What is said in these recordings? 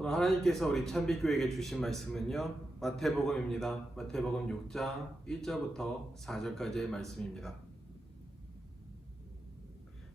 오늘 하나님께서 우리 참비교회에게 주신 말씀은요 마태복음입니다. 마태복음 6장 1절부터 4절까지의 말씀입니다.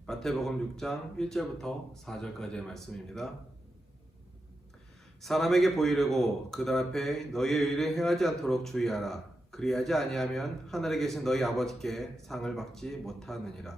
마태복음 6장 1절부터 4절까지의 말씀입니다. 사람에게 보이려고 그들 앞에 너희의 의를 행하지 않도록 주의하라. 그리하지 아니하면 하늘에 계신 너희 아버지께 상을 받지 못하느니라.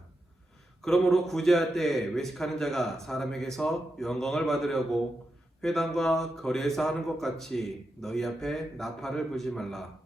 그러므로 구제할 때 외식하는 자가 사람에게서 영광을 받으려고 회당과 거리에서 하는 것 같이 너희 앞에 나팔을 불지 말라.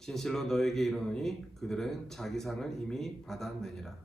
진실로 너에게 이르노니 그들은 자기 상을 이미 받았느니라.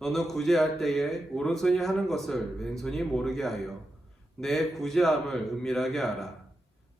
너는 구제할 때에 오른손이 하는 것을 왼손이 모르게 하여 내 구제함을 은밀하게 알아.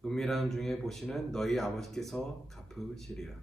은밀한 중에 보시는 너희 아버지께서 갚으시리라.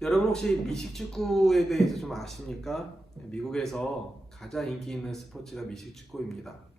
여러분 혹시 미식축구에 대해서 좀 아십니까? 미국에서 가장 인기 있는 스포츠가 미식축구입니다.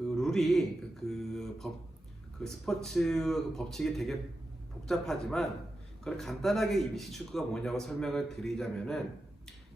그 룰이 그, 그 법, 그 스포츠 그 법칙이 되게 복잡하지만 그걸 간단하게 이 미식축구가 뭐냐고 설명을 드리자면은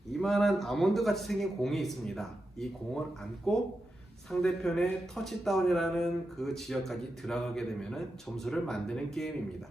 이만한 아몬드 같이 생긴 공이 있습니다. 이 공을 안고 상대편의 터치다운이라는 그 지역까지 들어가게 되면은 점수를 만드는 게임입니다.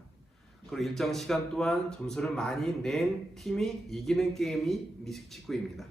그리고 일정 시간 동안 점수를 많이 낸 팀이 이기는 게임이 미식축구입니다.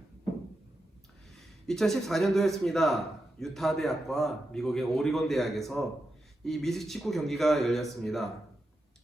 2014년도였습니다. 유타 대학과 미국의 오리곤 대학에서 이 미식축구 경기가 열렸습니다.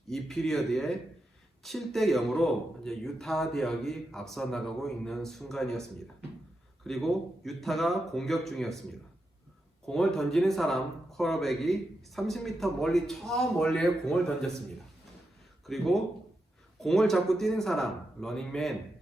이 피리어드에 7대 0으로 이제 유타 대학이 앞서 나가고 있는 순간이었습니다. 그리고 유타가 공격 중이었습니다. 공을 던지는 사람 쿼러백이 30m 멀리 저 멀리에 공을 던졌습니다. 그리고 공을 잡고 뛰는 사람 러닝맨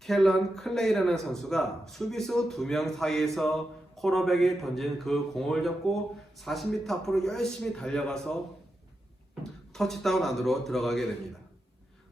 켈런 클레이라는 선수가 수비수 두 명 사이에서 쿼러백에 던진 그 공을 잡고 40m 앞으로 열심히 달려가서 터치다운 안으로 들어가게 됩니다.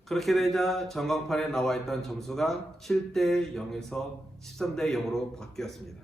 그렇게 되자 전광판에 나와 있던 점수가 7대 0에서 13대 0으로 바뀌었습니다.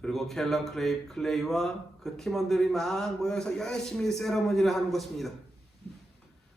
그리고 켈런 클레이, 클레이와 그 팀원들이 막 모여서 열심히 세러머니를 하는 것입니다.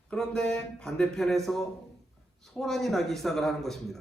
그런데 반대편에서 소란이 나기 시작을 하는 것입니다.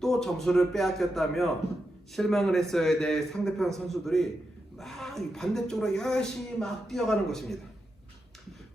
또 점수를 빼앗겼다며 실망을 했어야 될 상대편 선수들이 막 반대쪽으로 열심히 막 뛰어가는 것입니다.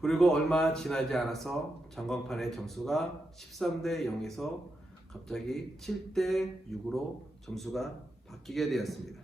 그리고 얼마 지나지 않아서 전광판의 점수가 13대 0에서 갑자기 7대 6으로 점수가 바뀌게 되었습니다.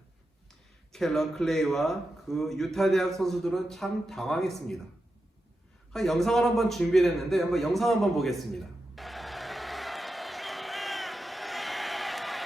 켈러 클레이와 그 유타 대학 선수들은 참 당황했습니다. 한 영상을 한번 준비했는데 한번 영상 한번 보겠습니다.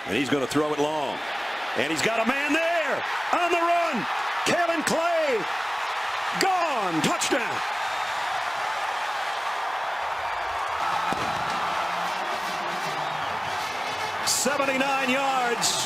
And he's going to throw it long. And he's got a man there on the run. Kalen Clay. Gone. Touchdown. Seventy-nine yards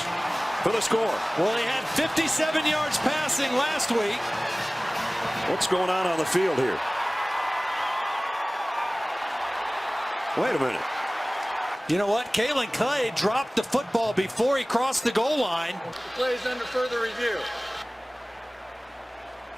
for the score. Well, he had 57 yards passing last week. What's going on on the field here? Wait a minute. You know what? Kalen Clay dropped the football before he crossed the goal line. plays under further review.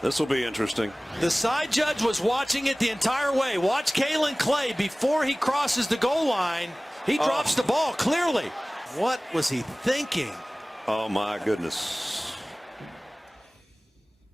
This will be interesting. The side judge was watching it the entire way. Watch Kalen Clay before he crosses the goal line. He drops the ball clearly. What was he thinking? Oh my goodness.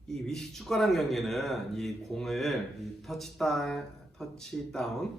이 미식축구라는 경기는 이 공을 이 터치다운, 터치다운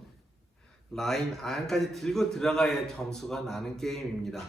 라인 안까지 들고 들어가야 점수가 나는 게임입니다.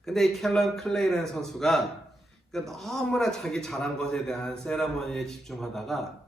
근데 이 켈런 클레이라는 선수가 그러니까 너무나 자기 잘한 것에 대한 세라머니에 집중하다가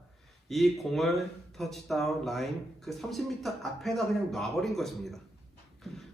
이 공을 터치다운 라인 그 30m 앞에다 그냥 놔버린 것입니다.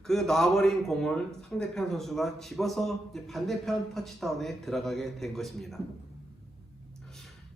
그 놔버린 공을 상대편 선수가 집어서 반대편 터치다운에 들어가게 된 것입니다.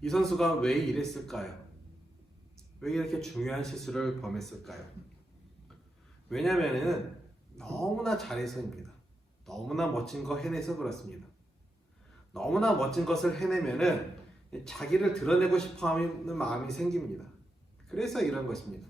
이 선수가 왜 이랬을까요? 왜 이렇게 중요한 실수를 범했을까요? 왜냐면은 너무나 잘해서입니다. 너무나 멋진 거 해내서 그렇습니다. 너무나 멋진 것을 해내면은 자기를 드러내고 싶어 하는 마음이 생깁니다. 그래서 이런 것입니다.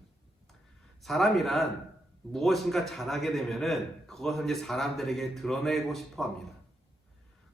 사람이란 무엇인가 잘하게 되면은 그것을 이제 사람들에게 드러내고 싶어 합니다.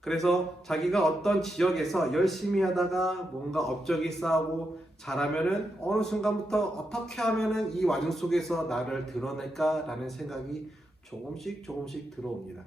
그래서 자기가 어떤 지역에서 열심히 하다가 뭔가 업적이 쌓고 잘하면은 어느 순간부터 어떻게 하면은 이 와중 속에서 나를 드러낼까라는 생각이 조금씩 조금씩 들어옵니다.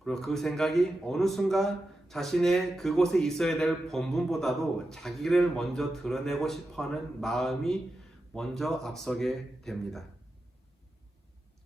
그리고 그 생각이 어느 순간 자신의 그곳에 있어야 될 본분보다도 자기를 먼저 드러내고 싶어하는 마음이 먼저 앞서게 됩니다.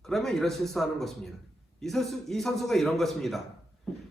그러면 이런 실수하는 것입니다. 이 선수 이 선수가 이런 것입니다.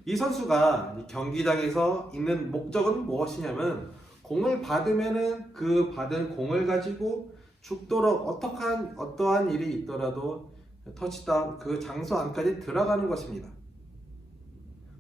이 선수가 이 경기장에서 있는 목적은 무엇이냐면 공을 받으면은 그 받은 공을 가지고 죽도록 어떠한 어떠한 일이 있더라도 터치다운 그 장소 안까지 들어가는 것입니다.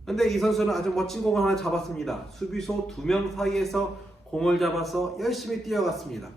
근데 이 선수는 아주 멋진 공을 하나 잡았습니다. 수비수 두 명 사이에서 공을 잡아서 열심히 뛰어갔습니다.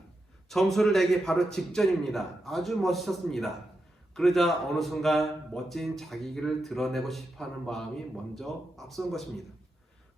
점수를 내기 바로 직전입니다. 아주 멋있었습니다. 그러자 어느 순간 멋진 자기를 드러내고 싶어하는 마음이 먼저 앞선 것입니다.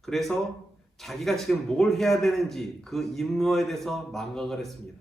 그래서 자기가 지금 뭘 해야 되는지 그 임무에 대해서 망각을 했습니다.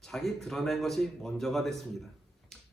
자기 드러낸 것이 먼저가 됐습니다.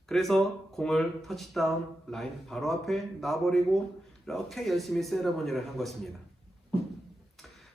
그래서 공을 터치다운 라인 바로 앞에 놔버리고 이렇게 열심히 세레머니를 한 것입니다.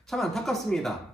참 안타깝습니다.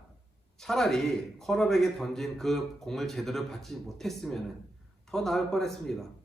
차라리 커러백에 던진 그 공을 제대로 받지 못했으면 더 나을 뻔했습니다.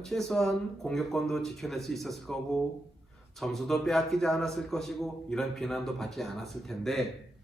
최소한 공격권도 지켜낼 수 있었을 거고 점수도 빼앗기지 않았을 것이고 이런 비난도 받지 않았을 텐데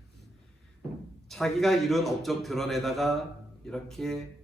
자기가 이룬 업적 드러내다가 이렇게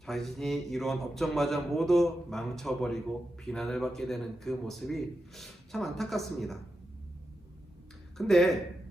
자신이 이룬 업적마저 모두 망쳐버리고 비난을 받게 되는 그 모습이 참 안타깝습니다. 근데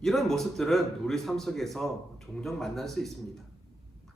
이런 모습들은 우리 삶 속에서 종종 만날 수 있습니다.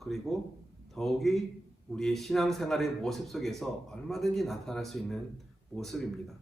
그리고 더욱이 우리의 신앙생활의 모습 속에서 얼마든지 나타날 수 있는 모습입니다.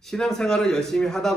신앙생활을 열심히 하다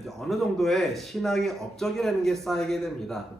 이제 어느 정도의 신앙의 업적이라는 게 쌓이게 됩니다.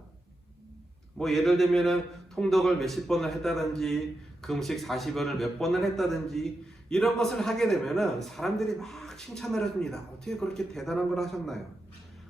뭐 예를 들면은 통독을 몇십 번을 했다든지 금식 40원을 몇 번을 했다든지 이런 것을 하게 되면은 사람들이 막 칭찬을 해줍니다. 어떻게 그렇게 대단한 걸 하셨나요?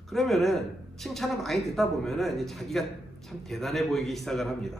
그러면은 칭찬을 많이 듣다 이제 자기가 참 대단해 보이기 시작을 합니다.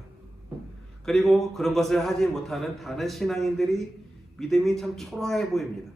그리고 그런 것을 하지 못하는 다른 신앙인들이 믿음이 참 초라해 보입니다.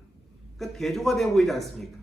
그러니까 대조가 되어 보이지 않습니까?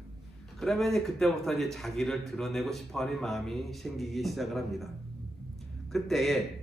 그러면 그때부터 이제 자기를 드러내고 싶어하는 마음이 생기기 시작을 합니다. 그때에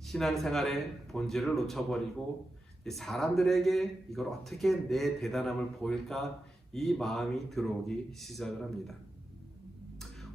신앙생활의 본질을 놓쳐버리고 사람들에게 이걸 어떻게 내 대단함을 보일까 이 마음이 들어오기 시작을 합니다.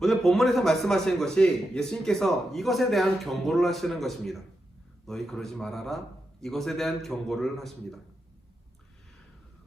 오늘 본문에서 말씀하시는 것이 예수님께서 이것에 대한 경고를 하시는 것입니다. 너희 그러지 말아라. 이것에 대한 경고를 하십니다.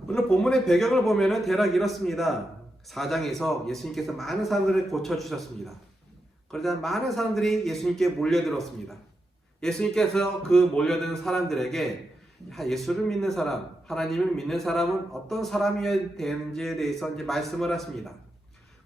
오늘 본문의 배경을 보면은 대략 이렇습니다. 4장에서 예수님께서 많은 사람들을 고쳐 주셨습니다. 그러자 많은 사람들이 예수님께 몰려들었습니다. 예수님께서 그 몰려드는 사람들에게 예수를 믿는 사람, 하나님을 믿는 사람은 어떤 사람이어야 되는지에 대해서 이제 말씀을 하십니다.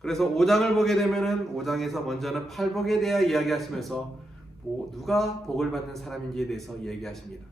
그래서 5장을 보게 되면은 5장에서 먼저는 팔복에 대해 이야기하시면서 뭐 누가 복을 받는 사람인지에 대해서 얘기하십니다.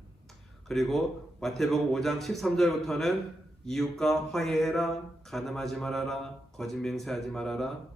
그리고 마태복음 5장 13절부터는 이웃과 화해해라, 가늠하지 말아라, 거짓 맹세하지 말아라,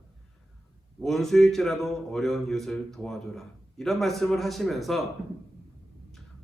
원수일지라도 어려운 이웃을 도와줘라. 이런 말씀을 하시면서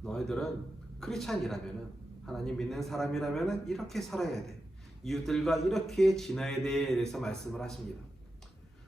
너희들은 크리스찬이라면은 하나님 믿는 사람이라면은 이렇게 살아야 돼. 이웃들과 이렇게 지나야 돼에 대해서 말씀을 하십니다.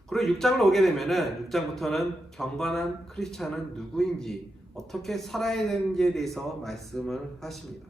그리고 6장을 오게 되면은 6장부터는 경건한 크리스찬은 누구인지 어떻게 살아야 되는지에 대해서 말씀을 하십니다.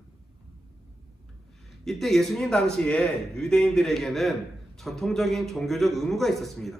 이때 예수님 당시에 유대인들에게는 전통적인 종교적 의무가 있었습니다.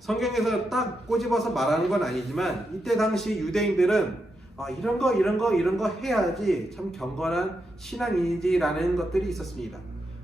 성경에서 딱 꼬집어서 말하는 건 아니지만 이때 당시 유대인들은 아, 이런 거 이런 거 이런 거 해야지 참 경건한 신앙인이지라는 것들이 있었습니다.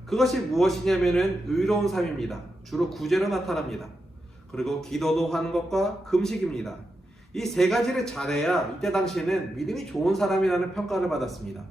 그것이 무엇이냐면은 의로운 삶입니다. 주로 구제로 나타납니다. 그리고 기도도 하는 것과 금식입니다. 이 세 가지를 잘해야 이때 당시에는 믿음이 좋은 사람이라는 평가를 받았습니다.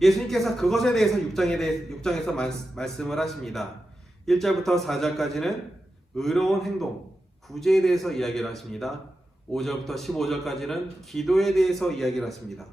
예수님께서 그것에 대해서 6장에 대해 6장에서 말씀을 하십니다. 1절부터 4절까지는 의로운 행동, 구제에 대해서 이야기를 하십니다. 5절부터 15절까지는 기도에 대해서 이야기를 하십니다.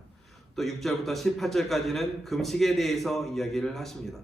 또 6절부터 18절까지는 금식에 대해서 이야기를 하십니다.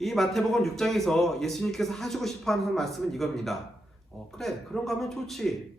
이 마태복음 6장에서 예수님께서 하시고 싶어 하는 말씀은 이겁니다. 어, 그래, 그런 거 하면 좋지.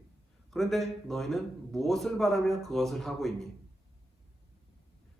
그런데 너희는 무엇을 바라며 그것을 하고 있니?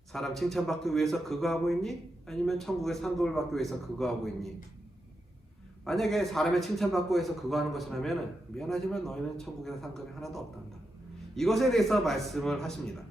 사람 칭찬받기 위해서 그거 하고 있니? 아니면 천국의 상급을 받기 위해서 그거 하고 있니? 만약에 사람의 칭찬받고 해서 그거 하는 것이라면 미안하지만 너희는 천국에서 상급이 하나도 없단다. 이것에 대해서 말씀을 하십니다.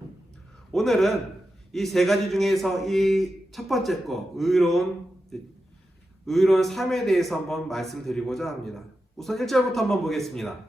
오늘은 이 세 가지 중에서 이 첫 번째 거 의로운 의로운 삶에 대해서 한번 말씀드리고자 합니다. 우선 1절부터 한번 보겠습니다.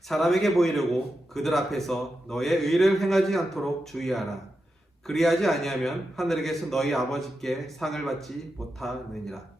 사람에게 보이려고 그들 앞에서 너의 의를 행하지 않도록 주의하라. 그리하지 아니하면 하늘에게서 너희 아버지께 상을 받지 못하느니라.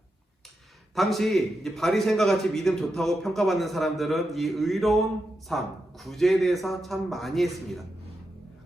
당시 바리새인과 같이 믿음 좋다고 평가받는 사람들은 이 의로운 삶, 구제에 대해서 참 많이 했습니다.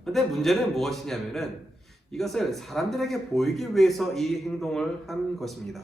근데 문제는 무엇이냐면은 이것을 사람들에게 보이기 위해서 이 행동을 한 것입니다.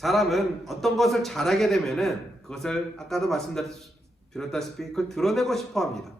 사람은 어떤 것을 잘하게 되면은 그것을 아까도 말씀드렸다시피 그걸 드러내고 싶어 합니다.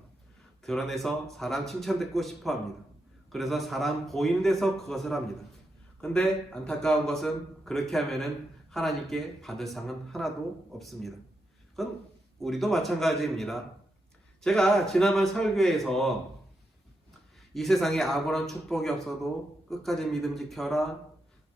드러내서 사람 칭찬 듣고 싶어 합니다. 그래서 사람 데서 그것을 합니다. 근데 안타까운 것은 그렇게 하면은 하나님께 받을 상은 하나도 없습니다. 그건 우리도 마찬가지입니다. 제가 지난번 설교에서 이 세상에 아무런 축복이 없어도 끝까지 믿음 지켜라.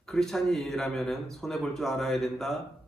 크리스찬이라면은 손해 볼 줄 알아야 된다.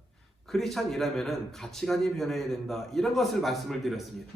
크리스찬이라면은 가치관이 변해야 된다. 이런 것을 말씀을 드렸습니다.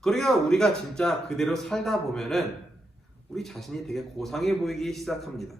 그러니까 우리가 진짜 그대로 살다 보면은 우리 자신이 되게 고상해 보이기 시작합니다.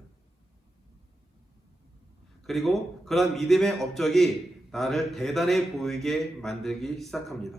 그리고 그런 믿음의 업적이 나를 대단해 보이게 만들기 시작합니다.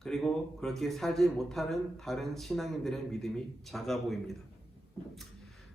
그리고 그렇게 살지 못하는 다른 신앙인들의 믿음이 작아 보입니다.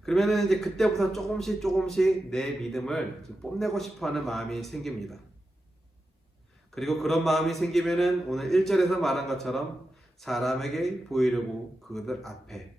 그러면은 이제 그때부터 조금씩 조금씩 내 믿음을 뽐내고 싶어 하는 마음이 생깁니다. 그리고 그런 마음이 생기면은 오늘 1절에서 말한 것처럼 사람에게 보이려고 그들 앞에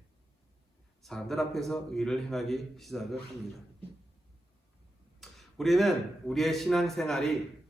사람들 앞에서 의를 행하기 시작을 합니다. 우리는 우리의 신앙생활이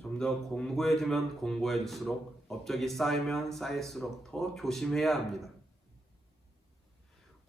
좀 더 공고해지면 공고해질수록 업적이 쌓이면 쌓일수록 더 조심해야 합니다.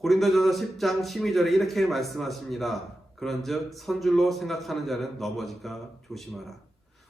고린도전서 10장 12절에 이렇게 말씀하십니다. 그런즉 선줄로 생각하는 자는 넘어질까 조심하라.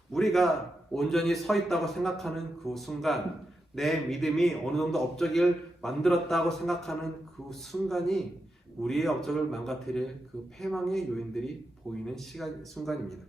우리가 온전히 서 있다고 생각하는 그 순간 내 믿음이 어느 정도 업적을 만들었다고 생각하는 그 순간이 우리의 업적을 망가뜨릴 그 패망의 요인들이 보이는 시간 순간입니다.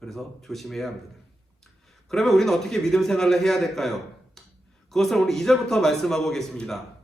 그래서 조심해야 합니다. 그러면 우리는 어떻게 믿음 생활을 해야 될까요? 그것을 오늘 2절부터 말씀하고 계십니다.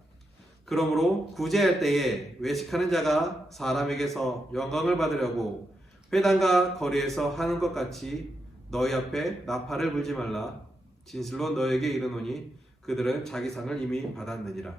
그러므로 구제할 때에 외식하는 자가 사람에게서 영광을 받으려고 회당과 거리에서 하는 것 같이 너희 앞에 나팔을 불지 말라. 진실로 너에게 이르노니 그들은 자기 상을 이미 받았느니라.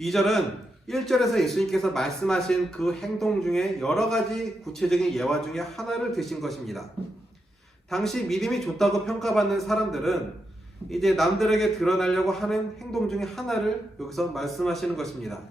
2절은 1절에서 예수님께서 말씀하신 그 행동 중에 여러 가지 구체적인 예화 중에 하나를 드신 것입니다. 당시 믿음이 좋다고 평가받는 사람들은 이제 남들에게 드러나려고 하는 행동 중에 하나를 여기서 말씀하시는 것입니다.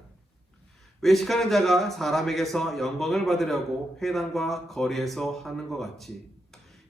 외식하는 자가 사람에게서 영광을 받으려고 회당과 거리에서 하는 것 같이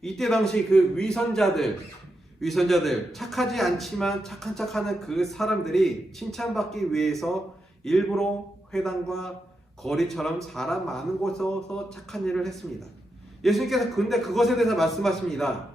이때 당시 그 위선자들 위선자들 착하지 않지만 착한 척하는 그 사람들이 칭찬받기 위해서 일부러 회당과 거리처럼 사람 많은 곳에서 착한 일을 했습니다. 예수님께서 근데 그것에 대해서 말씀하십니다.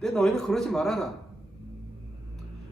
근데 너희는 그러지 말아라.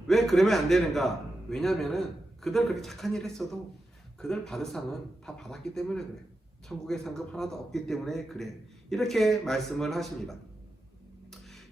왜 그러면 안 되는가? 왜냐면은 그들 그렇게 착한 일 했어도 그들 받을 상은 다 받았기 때문에 그래. 천국의 상급 하나도 없기 때문에 그래. 이렇게 말씀을 하십니다.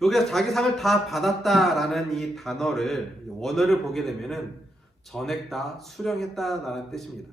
여기서 자기 상을 다 받았다라는 이 단어를 원어를 보게 되면은 전했다, 수령했다라는 뜻입니다.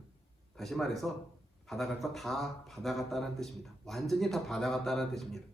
다시 말해서 받아갈 거 다 받아갔다는 뜻입니다. 완전히 다 받아갔다는 뜻입니다.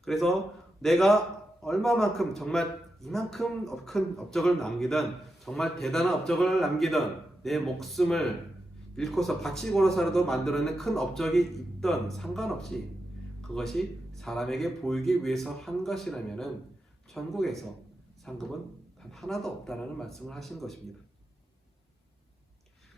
그래서 내가 얼마만큼 정말 이만큼 큰 업적을 남기든 정말 대단한 업적을 남기든 내 목숨을 잃고서 바치고로서라도 만들어낸 큰 업적이 있던 상관없이 그것이 사람에게 보이기 위해서 한 것이라면은 천국에서 상급은 단 하나도 없다라는 말씀을 하신 것입니다.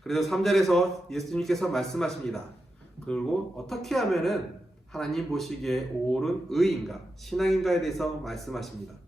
그래서 3절에서 예수님께서 말씀하십니다. 그리고 어떻게 하면은 하나님 보시기에 옳은 의인가, 신앙인가에 대해서 말씀하십니다.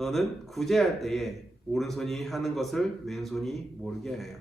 너는 구제할 때에 오른손이 하는 것을 왼손이 모르게 하여.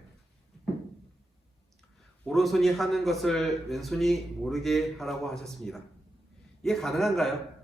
오른손이 하는 것을 왼손이 모르게 하라고 하셨습니다. 이게 가능한가요?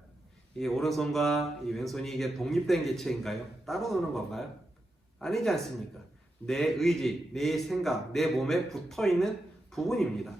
이 오른손과 이 왼손이 이게 독립된 개체인가요? 따로 노는 건가요? 아니지 않습니까? 내 의지, 내 생각, 내 몸에 붙어 있는 부분입니다.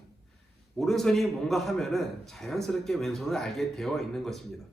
오른손이 뭔가 하면은 자연스럽게 왼손을 알게 되어 있는 것입니다.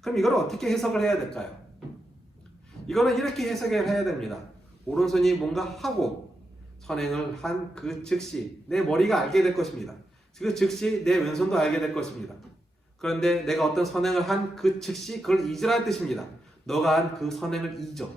그럼 이걸 어떻게 해석을 해야 될까요? 이거는 이렇게 해석을 해야 됩니다. 오른손이 뭔가 하고 선행을 한 그 즉시 내 머리가 알게 될 것입니다. 그 즉시 내 왼손도 알게 될 것입니다. 그런데 내가 어떤 선행을 한 그 즉시 그걸 잊으라는 뜻입니다. 너가 한 그 선행을 잊어.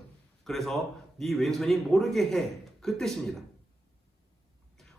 그래서 네 왼손이 모르게 해. 그 뜻입니다.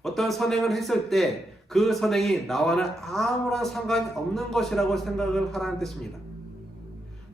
어떤 선행을 했을 때 그 선행이 나와는 아무런 상관이 없는 것이라고 생각을 하라는 뜻입니다.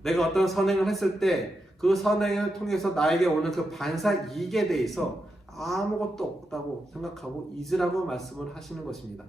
내가 어떤 선행을 했을 때 그 선행을 통해서 나에게 오는 그 반사 이익에 대해서 아무것도 없다고 생각하고 잊으라고 말씀을 하시는 것입니다.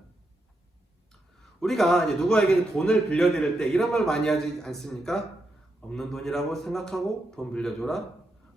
우리가 누구에게 돈을 빌려드릴 때 이런 말 많이 하지 않습니까? 없는 돈이라고 생각하고 돈 빌려줘라.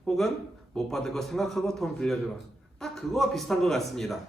혹은 못 받을 거 생각하고 돈 빌려줘라. 딱 그거와 비슷한 것 같습니다.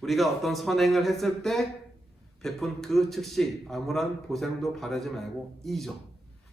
우리가 어떤 선행을 했을 때 베푼 그 즉시 아무런 보상도 바라지 말고 잊어.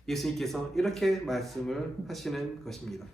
예수님께서 이렇게 말씀을 하시는 것입니다.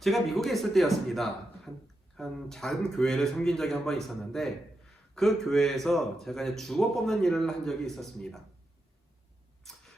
제가 미국에 있을 때였습니다. 한, 한 작은 교회를 섬긴 적이 한 번 있었는데 그 교회에서 제가 이제 주거 뽑는 일을 한 적이 있었습니다.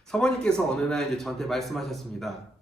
사모님께서 어느 날 이제 저한테 말씀하셨습니다.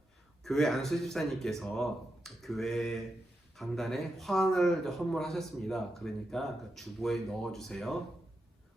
교회 안수 집사님께서 교회 강단에 이제 헌물하셨습니다. 그러니까 그 주보에 넣어주세요.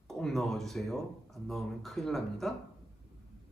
꼭 넣어주세요. 안 넣으면 큰일 납니다.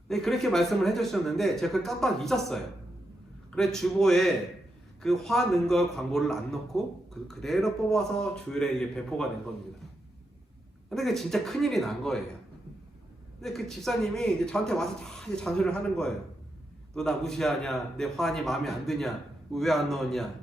네, 그렇게 말씀을 해주셨는데 제가 그걸 깜빡 잊었어요. 그래 주보에 그화 넣은 거 광고를 안 넣고 그 그대로 뽑아서 주일에 이게 배포가 된 겁니다. 근데 그게 진짜 큰일이 난 거예요. 근데 그 집사님이 이제 저한테 와서 다 이제 잔소리를 하는 거예요. 너 나 무시하냐? 내 화환이 마음에 안 드냐? 왜 안 넣었냐?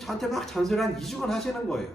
저한테 막 잔소리 한 2주간 하시는 거예요.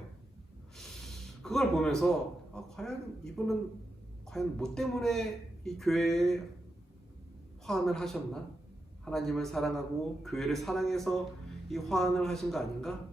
그걸 보면서 아, 과연 이분은 과연 뭐 때문에 이 교회에 화환을 하셨나? 하나님을 사랑하고 교회를 사랑해서 이 화환을 하신 거 아닌가?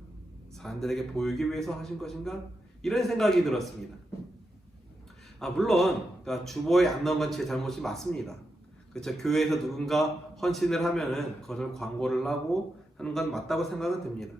사람들에게 보이기 위해서 하신 것인가? 이런 생각이 들었습니다. 아 물론 그러니까 주보에 안 넣은 건제 잘못이 맞습니다. 그렇죠. 교회에서 누군가 헌신을 하면은 그것을 광고를 하고 하는 건 맞다고 생각은 듭니다.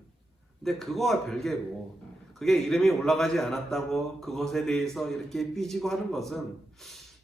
근데 그거와 별개로 그게 이름이 올라가지 않았다고 그것에 대해서 이렇게 삐지고 하는 것은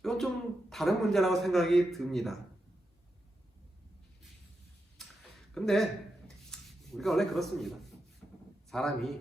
이건 좀 다른 문제라고 생각이 듭니다. 근데 우리가 원래 그렇습니다. 사람이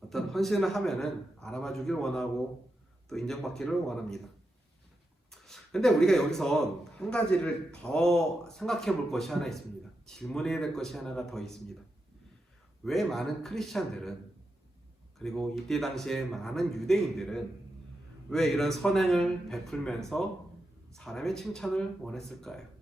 어떤 헌신을 하면은 알아봐 주길 원하고 또 인정받기를 원합니다. 근데 우리가 여기서 한 가지를 더 생각해 볼 것이 하나 있습니다. 질문해야 될 것이 하나가 더 있습니다. 왜 많은 크리스찬들은 그리고 이때 당시에 많은 유대인들은 왜 이런 선행을 베풀면서 사람의 칭찬을 원했을까요?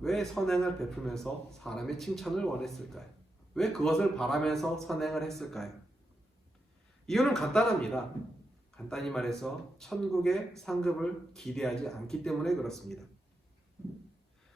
왜 선행을 베풀면서 사람의 칭찬을 원했을까요? 왜 그것을 바라면서 선행을 했을까요? 이유는 간단합니다. 간단히 말해서 천국의 상급을 기대하지 않기 때문에 그렇습니다.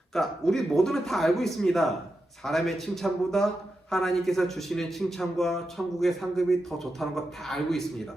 그러니까 우리 모두는 다 알고 있습니다. 사람의 칭찬보다 하나님께서 주시는 칭찬과 천국의 상급이 더 좋다는 거다 알고 있습니다.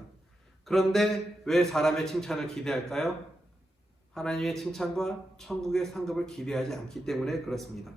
그런데 왜 사람의 칭찬을 기대할까요? 하나님의 칭찬과 천국의 상급을 기대하지 않기 때문에 그렇습니다.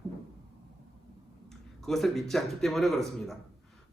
그것을 믿지 않기 때문에 그렇습니다.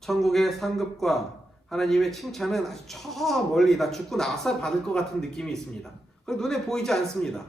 천국의 상급과 하나님의 칭찬은 아주 저 멀리 나 죽고 나서 받을 것 같은 느낌이 있습니다. 그 눈에 보이지 않습니다.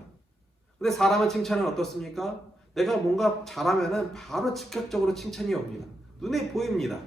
근데 사람의 칭찬은 어떻습니까? 내가 뭔가 잘하면은 바로 즉각적으로 칭찬이 옵니다. 눈에 보입니다.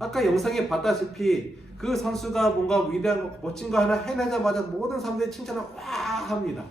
아까 영상에 봤다시피 그 선수가 뭔가 위대한 거, 멋진 거 하나 해내자마자 모든 사람들이 칭찬을 와 합니다.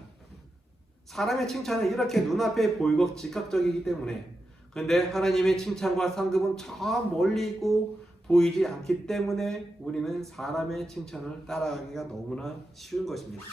사람의 칭찬은 이렇게 눈앞에 보이고 즉각적이기 때문에 근데 하나님의 칭찬과 상급은 저 멀리 있고 보이지 않기 때문에 우리는 사람의 칭찬을 따라가기가 너무나 쉬운 것입니다.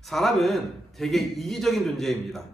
사람은 되게 이기적인 존재입니다.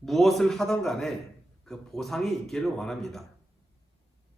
무엇을 하던 간에 그 보상이 있기를 원합니다.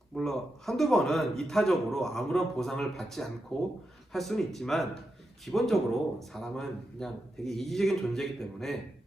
물론 한두 번은 이타적으로 아무런 보상을 받지 않고 할 수는 있지만 기본적으로 사람은 그냥 되게 이기적인 존재이기 때문에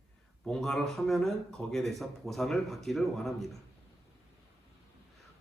뭔가를 하면은 거기에 대해서 보상을 받기를 원합니다.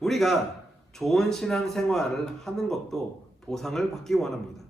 우리가 좋은 신앙 생활을 하는 것도 보상을 받기 원합니다.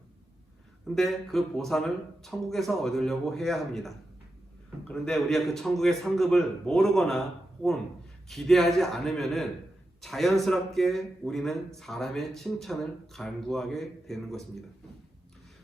근데 그 보상을 천국에서 얻으려고 해야 합니다. 그런데 우리가 그 천국의 상급을 모르거나 혹은 기대하지 않으면은 자연스럽게 우리는 사람의 칭찬을 간구하게 되는 것입니다.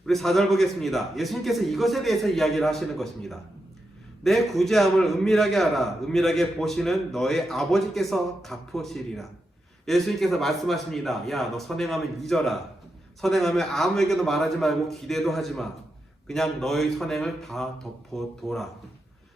우리 4절 보겠습니다. 예수님께서 이것에 대해서 이야기를 하시는 것입니다. 내 구제함을 은밀하게 하라. 은밀하게 보시는 너의 아버지께서 갚으시리라. 예수님께서 말씀하십니다. 야, 너 선행하면 잊어라. 선행하면 아무에게도 말하지 말고 기대도 하지 마. 그냥 너의 선행을 다 덮어둬라.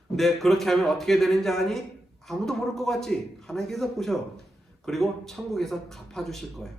근데 그렇게 하면 어떻게 되는지 아니? 아무도 모를 것 같지? 하나님께서 보셔. 그리고 천국에서 갚아주실 거야.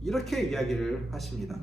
이렇게 이야기를 하십니다.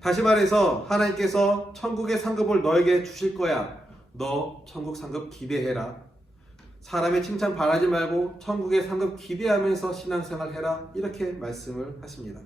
다시 말해서 하나님께서 천국의 상급을 너에게 주실 거야. 너 천국 상급 기대해라. 사람의 칭찬 바라지 말고 천국의 상급 기대하면서 신앙생활 해라. 이렇게 말씀을 하십니다.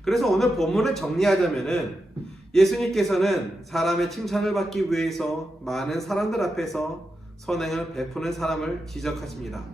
그래서 오늘 본문을 정리하자면은 예수님께서는 사람의 칭찬을 받기 위해서 많은 사람들 앞에서 선행을 베푸는 사람을 지적하십니다.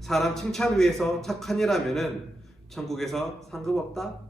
사람 칭찬 위해서 착한 일 하면은 천국에서 상급 없다?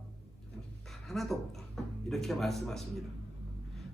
단 하나도 없다. 이렇게 말씀하십니다.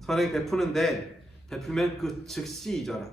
선행 베푸는데 베풀면 그 즉시 잊어라.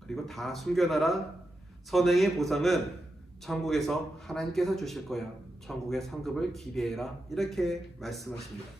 그리고 다 숨겨놔라. 선행의 보상은 천국에서 하나님께서 주실 거야. 천국의 상급을 기대해라. 이렇게 말씀하십니다.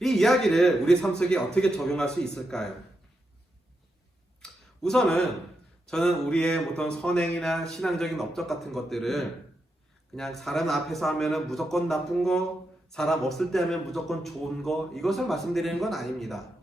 이 이야기를 우리 삶 속에 어떻게 적용할 수 있을까요? 우선은 저는 우리의 어떤 선행이나 신앙적인 업적 같은 것들을 그냥 사람 앞에서 하면은 무조건 나쁜 거, 사람 없을 때 하면 무조건 좋은 거, 이것을 말씀드리는 건 아닙니다.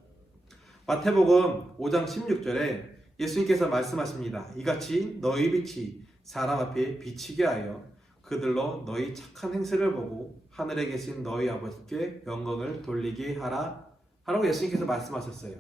마태복음 5장 16절에 예수님께서 말씀하십니다. 이같이 너희 빛이 사람 앞에 비치게 하여 그들로 너희 착한 행실을 보고 하늘에 계신 너희 아버지께 영광을 돌리게 하라 하라고 예수님께서 말씀하셨어요.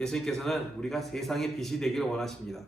예수님께서는 우리가 세상의 빛이 되길 원하십니다.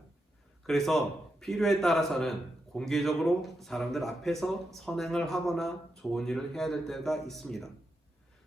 그래서 필요에 따라서는 공개적으로 사람들 앞에서 선행을 하거나 좋은 일을 해야 될 때가 있습니다.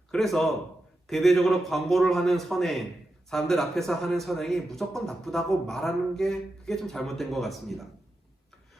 그래서 대대적으로 광고를 하는 선행, 사람들 앞에서 하는 선행이 무조건 나쁘다고 말하는 게 그게 좀 잘못된 것 같습니다.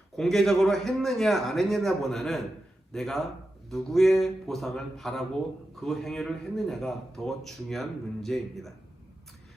공개적으로 했느냐 안 했느냐보다는 내가 누구의 보상을 바라고 그 행위를 했느냐가 더 중요한 문제입니다.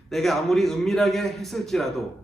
내가 아무리 은밀하게 했을지라도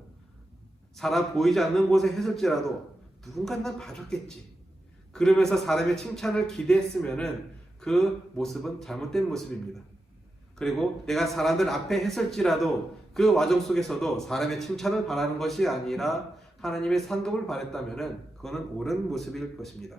사람 보이지 않는 곳에 했을지라도 누군가 난 봐줬겠지. 그러면서 사람의 칭찬을 기대했으면은 그 모습은 잘못된 모습입니다. 그리고 내가 사람들 앞에 했을지라도 그 와정 속에서도 사람의 칭찬을 바라는 것이 아니라 하나님의 상급을 바랬다면은 그거는 옳은 모습일 것입니다.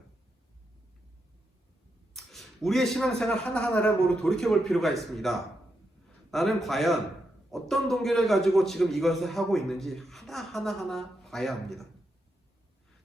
우리의 신앙생활 하나하나를 모두 돌이켜볼 필요가 있습니다. 나는 과연 어떤 동기를 가지고 지금 이것을 하고 있는지 하나하나 하나 봐야 합니다.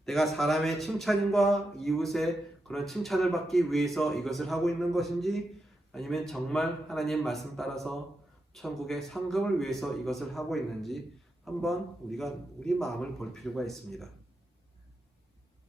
내가 사람의 칭찬과 이웃의 그런 칭찬을 받기 위해서 이것을 하고 있는 것인지 아니면 정말 하나님 말씀 따라서 천국의 상급을 위해서 이것을 하고 있는지 한번 우리가 우리 마음을 볼 필요가 있습니다.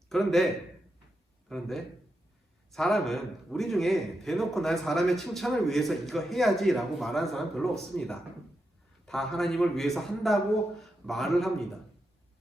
그런데 그런데 사람은 우리 중에 대놓고 난 사람의 칭찬을 위해서 이거 해야지라고 말하는 사람 별로 없습니다. 다 하나님을 위해서 한다고 말을 합니다.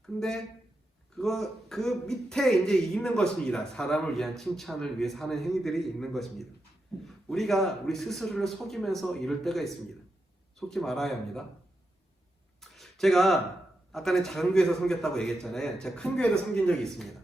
근데 그거 그 밑에 이제 있는 것입니다. 사람을 위한 칭찬을 위해서 하는 행위들이 있는 것입니다. 우리가 우리 스스로를 속이면서 이럴 때가 있습니다. 속지 말아야 합니다. 제가 아까는 작은 교회에서 섬겼다고 얘기했잖아요. 제가 큰 교회도 섬긴 적이 있습니다.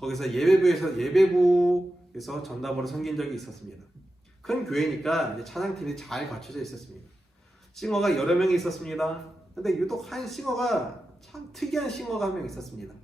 거기서 예배부에서 예배부에서 전담으로 섬긴 적이 있었습니다. 큰 교회니까 이제 찬양팀이 잘 갖춰져 있었습니다. 싱어가 여러 명이 있었습니다. 근데 유독 한 싱어가 참 특이한 싱어가 한 명 있었습니다.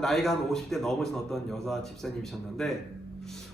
나이가 한 50대 넘으신 어떤 여자 집사님이셨는데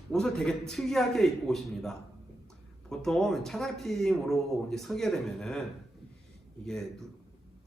옷을 되게 특이하게 입고 오십니다. 보통 찬양팀으로 이제 서게 되면은 이게 누-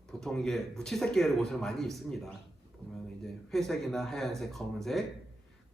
보통 이게 무채색 계열 옷을 많이 입습니다. 보면 이제 회색이나 하얀색, 검은색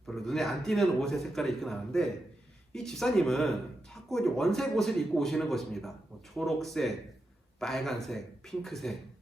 별로 눈에 안 띄는 옷의 색깔을 입고 나는데 이 집사님은 자꾸 이제 원색 옷을 입고 오시는 것입니다. 뭐 초록색, 빨간색, 핑크색.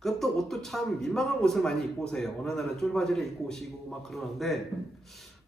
그것도 옷도 참 민망한 옷을 많이 입고 오세요. 어느 날은 쫄바지를 입고 오시고 막 그러는데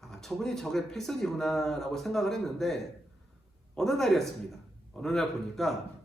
아 저분이 저게 패션이구나라고 생각을 했는데 어느 날이었습니다. 어느 날 보니까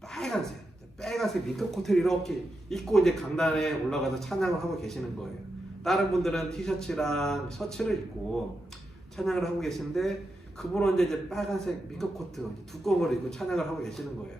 빨간색, 빨간색 민트 코트를 이렇게 입고 이제 강단에 올라가서 찬양을 하고 계시는 거예요. 다른 분들은 티셔츠랑 셔츠를 입고 찬양을 하고 계신데 그분은 이제 빨간색 민트 코트 두꺼운 걸 입고 찬양을 하고 계시는 거예요.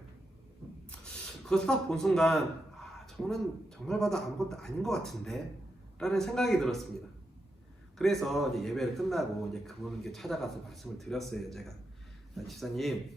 그것을 딱 본 순간 아, 저는 정말 봐도 아무것도 아닌 것 같은데 라는 생각이 들었습니다. 그래서 이제 예배를 끝나고 이제 그분께 찾아가서 말씀을 드렸어요. 제가 아, 집사님,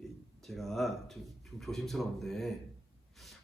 이- 제가 좀, 좀 조심스러운데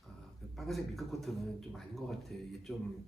아, 그 빨간색 밀크 코트는 좀 아닌 것 같아. 이게 좀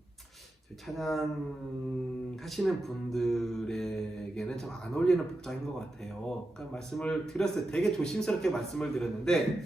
저희 찬양 하시는 분들에게는 좀안 어울리는 복장인 것 같아요. 그러니까 말씀을 드렸어요. 되게 조심스럽게 말씀을 드렸는데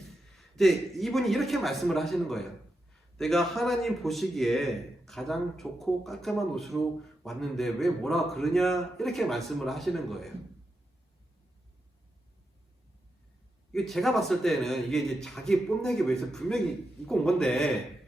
이제 이분이 이렇게 말씀을 하시는 거예요. 내가 하나님 보시기에 가장 좋고 깔끔한 옷으로 왔는데 왜 뭐라 그러냐 이렇게 말씀을 하시는 거예요. 이게 제가 봤을 때는 이게 이제 자기 뽐내기 위해서 분명히 입고 온 건데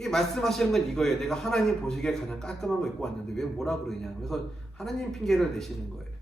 이 말씀하시는 건 이거예요. 내가 하나님 보시기에 가장 깔끔한 거 입고 왔는데 왜 뭐라 그러냐. 그래서 하나님 핑계를 대시는 거예요.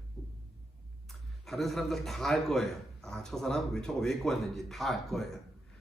다른 사람들 다 알 거예요. 아, 저 사람 왜 저거 왜 입고 왔는지 다 알 거예요.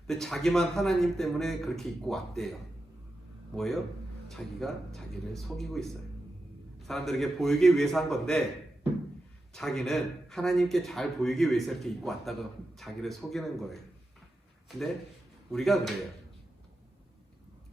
근데 자기만 하나님 때문에 그렇게 입고 왔대요. 뭐예요? 자기가 자기를 속이고 있어요. 사람들에게 보이기 위해서 한 건데 자기는 하나님께 잘 보이기 위해서 이렇게 입고 왔다고 자기를 속이는 거예요. 근데 우리가 그래요.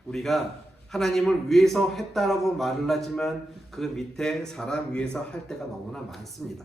우리가 하나님을 위해서 했다라고 말을 하지만 그 밑에 사람 위해서 할 때가 너무나 많습니다.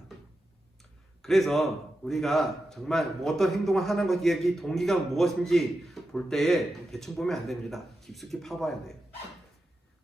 그래서 우리가 정말 뭐 어떤 행동을 하는 것 이야기 동기가 무엇인지 볼 때에 대충 보면 안 됩니다. 깊숙이 파봐야 돼요.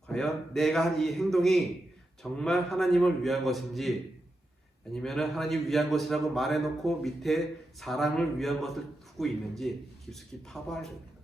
과연 내가 한 이 행동이 정말 하나님을 위한 것인지 아니면은 하나님 위한 것이라고 말해놓고 밑에 사람을 위한 것을 두고 있는지 깊숙이 파봐야 됩니다.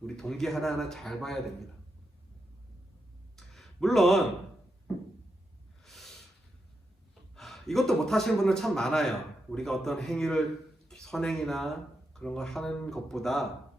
우리 동기 하나하나 잘 봐야 됩니다. 물론 이것도 못하시는 분들 참 많아요. 우리가 어떤 행위를 선행이나 그런 걸 하는 것보다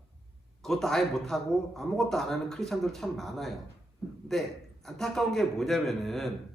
그것도 아예 못하고 아무것도 안 하는 크리스천들 참 많아요. 근데 안타까운 게 뭐냐면은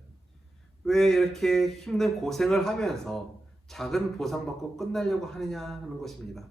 왜 이렇게 힘든 고생을 하면서 작은 보상받고 끝내려고 하느냐 하는 것입니다.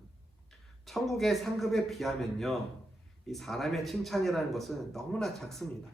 천국의 상급에 비하면요, 이 사람의 칭찬이라는 것은 너무나 작습니다.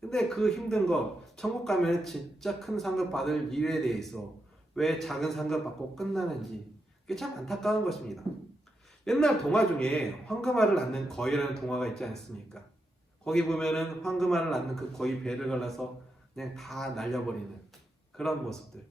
근데 그 힘든 거, 천국 가면 진짜 큰 상급 받을 일에 대해서 왜 작은 상급 받고 끝나는지, 그게 참 안타까운 것입니다. 옛날 동화 중에 황금알을 낳는 거위라는 동화가 있지 않습니까? 거기 보면은 황금알을 낳는 그 거위 배를 갈라서 그냥 다 날려버리는 그런 모습들.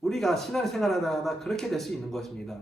우리가 신앙생활하다 하다 그렇게 될 수 있는 것입니다.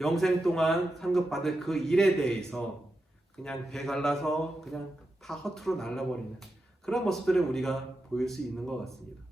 영생 동안 상급받을 그 일에 대해서 그냥 배 갈라서 그냥 다 허투루 날려버리는 그런 모습들을 우리가 보일 수 있는 것 같습니다.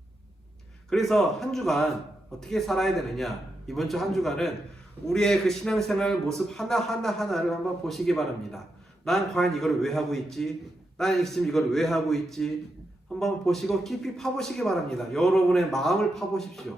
그래서 한 주간 어떻게 살아야 되느냐? 이번 주 한 주간은 우리의 그 신앙생활 모습 하나하나 하나를 한번 보시기 바랍니다. 난 과연 이걸 왜 하고 있지? 난 지금 이걸 왜 하고 있지? 한번 보시고 깊이 파보시기 바랍니다. 여러분의 마음을 파보십시오.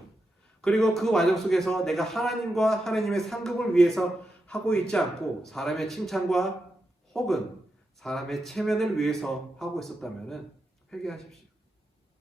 그리고 그 과정 속에서 내가 하나님과 하나님의 상급을 위해서 하고 있지 않고 사람의 칭찬과 혹은 사람의 체면을 위해서 하고 있었다면 회개하십시오.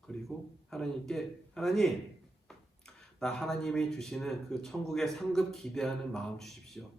그리고 하나님께 하나님 나 하나님이 주시는 그 천국의 상급 기대하는 마음 주십시오.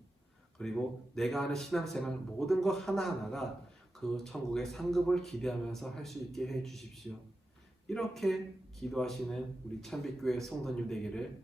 그리고 내가 하는 신앙생활 모든 것 하나하나가 그 천국의 상급을 기대하면서 할 수 있게 해 주십시오. 이렇게 기도하시는 우리 참빛교회 성도님 되기를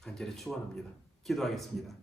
간절히 축원합니다. 기도하겠습니다.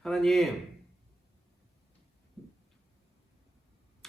하나님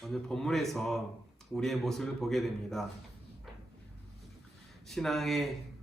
오늘 본문에서 우리의 모습을 보게 됩니다. 신앙의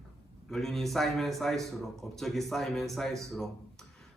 연륜이 쌓이면 쌓일수록 업적이 쌓이면 쌓일수록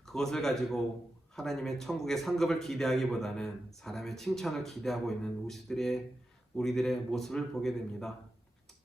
그것을 가지고 하나님의 천국의 상급을 기대하기보다는 사람의 칭찬을 기대하고 있는 우리들의 우리들의 모습을 보게 됩니다.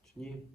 주님,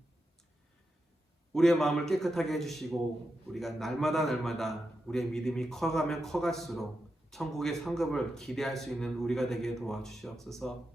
우리의 마음을 깨끗하게 해주시고 우리가 날마다 날마다 우리의 믿음이 커가면 커갈수록 천국의 상급을 기대할 수 있는 우리가 되게 도와주시옵소서.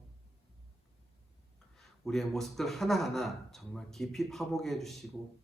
우리의 모습들 하나하나 정말 깊이 파보게 해주시고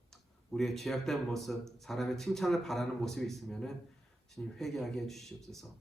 우리의 죄악된 모습, 사람의 칭찬을 바라는 모습이 있으면은 주님 회개하게 해주시옵소서.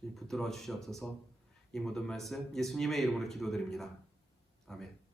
주님 붙들어 주시옵소서. 이 모든 말씀 예수님의 이름으로 기도드립니다. 아멘.